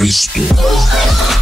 Cristo.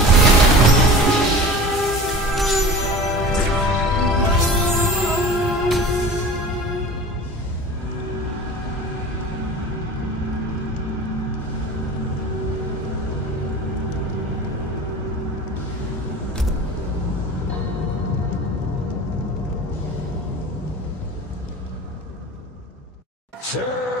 Sir!